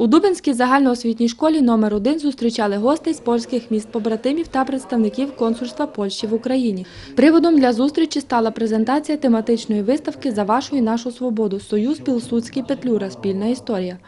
У Дубинській загальноосвітній школі номер 1 зустрічали гостей з польських міст побратимів та представників консульства Польщі в Україні. Приводом для зустрічі стала презентація тематичної виставки За вашу і нашу свободу. Союз Пілсудський Петлюра. Спільна історія.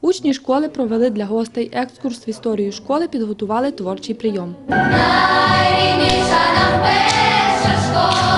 Учні школи провели для гостей екскурс в історію школи, підготували творчий прийом. Найрідніша нам перша школа,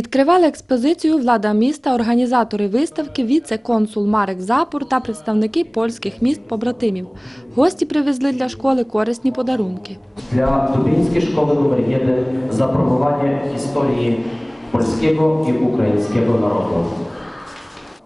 Відкривали експозицію влада міста, організатори виставки, віце-консул Марек Запур та представники польських міст побратимів. Гості привезли для школи корисні подарунки. Для Дубінської школи номер 1 запробування історії польського і українського narodu.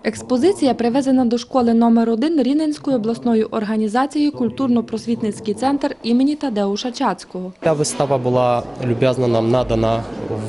Експозиція привезена до школи номер 1 Рівненською обласною організацією Культурно-просвітницький центр імені Тадеуша Чацького. Ця вистава була люб'язно нам надана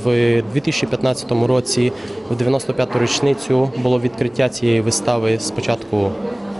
в 2015 році. В 95-ту річницю було відкриття цієї вистави спочатку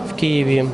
в Києві.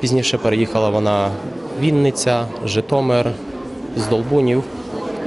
Пізніше переїхала вона Вінниця, Житомир, з Долбунів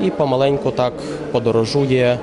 і помаленьку так подорожує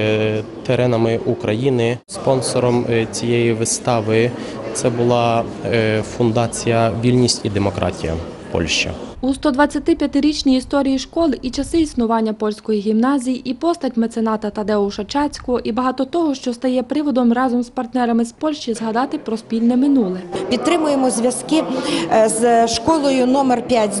теренами України. Спонсором е, цієї вистави це була е, фундація Вільність і демократія Польща. У 125-річній історії школи і часи існування польської гімназії, і постать мецената Тадеуша Чацького, і багато того, що стає приводом разом з партнерами з Польщі згадати про спільне минуле. Підтримуємо зв'язки е, з школою номер 5 з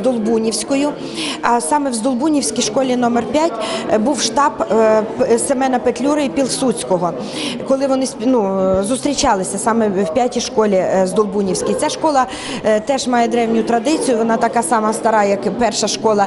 Долбунівською. А саме в Здолбунівській школі номер 5 е, був штаб е, Семена Петлюри і Пілсудського, коли вони ну, зустрічалися саме в п'ятій школі з Долбунівській. Ця школа теж має древню традицію. Вона така сама стара, як перша школа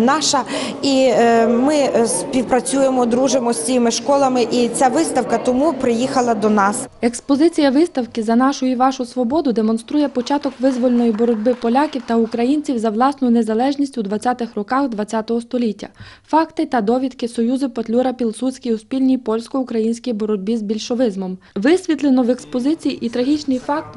наша. І е, ми співпрацюємо, дружимо з цими школами. І ця виставка тому приїхала до нас. Експозиція виставки за нашу і вашу свободу демонструє початок визвольної боротьби поляків та українців за власну незалежність у 20-х роках ХХ століття. Факти та довідки Союзу Петлюра Пілсудський у спільній польсько-українській боротьбі з більшовизмом. Висвітлено в експозиції і трагічний факт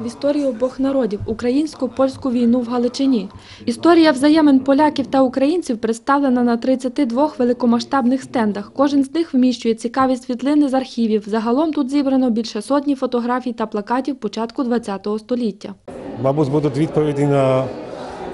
в історії обох народів українсько-польську війну в Галичині. Історія взаємин поляків та українців представлена на 32 великомасштабних стендах. Кожен з них вміщує цікаві світлини з архівів. Загалом тут зібрано більше сотні фотографій та плакатів початку ХХ століття. Мабуть, будуть відповіді на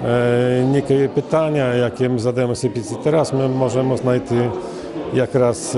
е, які питання, які ми задаємо собі зараз, ми можемо знайти якраз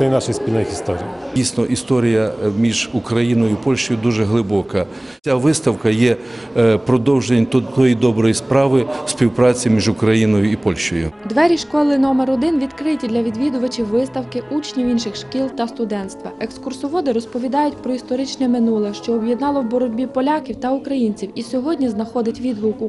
е, в цій нашій спільній історії. Дійсно, історія між Україною і Польщею дуже глибока. Ця виставка є е, продовженням тої доброї справи співпраці між Україною і Польщею. Двері школи номер 1 відкриті для відвідувачів виставки, учнів інших шкіл та студентства. Екскурсоводи розповідають про історичне минуле, що об'єднало в боротьбі поляків та українців, і сьогодні знаходить відгук у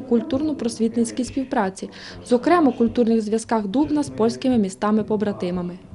культурно-просвітницькій співпраці, зокрема культурних зв'язках Дубна з польськими містами-побратимами.